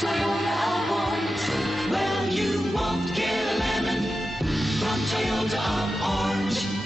Toyota Orange. Well, you won't get a lemon from Toyota Orange.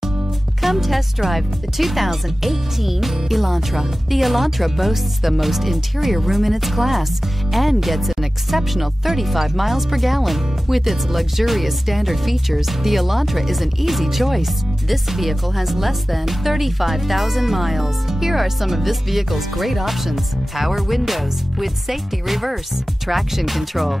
Come test drive the 2018 Elantra. The Elantra boasts the most interior room in its class and gets an exceptional 35 miles per gallon. With its luxurious standard features, the Elantra is an easy choice. This vehicle has less than 35,000 miles. Here are some of this vehicle's great options. Power windows with safety reverse, traction control,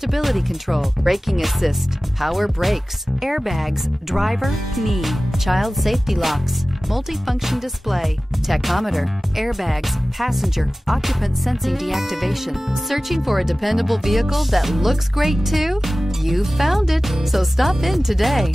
stability control, braking assist, power brakes, airbags, driver, knee, child safety locks, multifunction display, tachometer, airbags, passenger, occupant sensing deactivation. Searching for a dependable vehicle that looks great too? You found it, so stop in today.